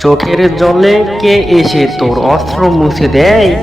চোখের জলে কে এসে তোর অস্ত্র মুছে দেয়?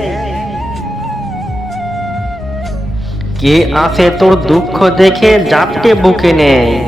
কে আসে তোর দুঃখ দেখে জাপটে বুকে নেয়?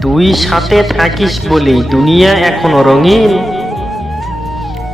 তুই সাথে থাকিস বলেই দুনিয়া এখনও রঙিন।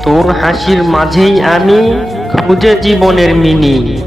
তোর হাসির মাঝেই আমি খুঁজে জীবনের মিনি।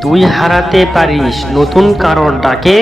তুই হারাতে পারিস নতুন কারোর ডাকে।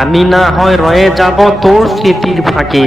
আমি না হয় রয়ে যাব তোর স্মৃতির ফাঁকে।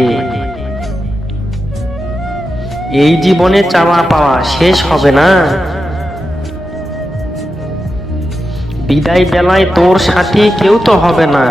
এই জীবনে চাওয়া পাওয়া শেষ হবে না। বিদায় বেলায় তোর সাথে কেউ তো হবে না।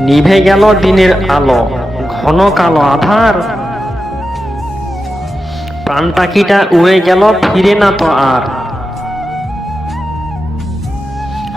নিভে গেল দিনের আলো, ঘন কালো আধার। প্রাণ পাখিটা উড়ে গেল, ফিরে না তো আর।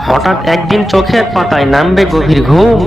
হঠাৎ একদিন চোখের পাতায় নামবে গভীর ঘুম।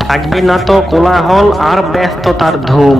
থাকবে না তো কোলাহল আর ব্যস্ততার ধুম।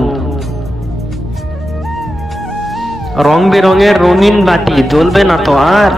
রং বেরঙের রঙিন বাতি, জ্বলবে না তো আর।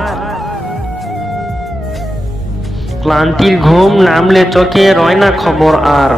ক্লান্তির ঘুম নামলে চোখে রয় না খবর আর।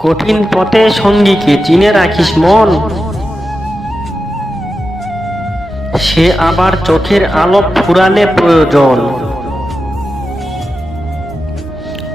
কঠিন পথে সঙ্গীকে চিনে রাখিস মন। সে আবার চোখের আলো ফুরালে প্রয়োজন।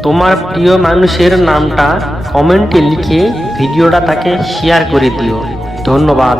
তোমার প্রিয় মানুষের নামটা কমেন্টে লিখে ভিডিওটা তাকে শেয়ার করে দিও। ধন্যবাদ।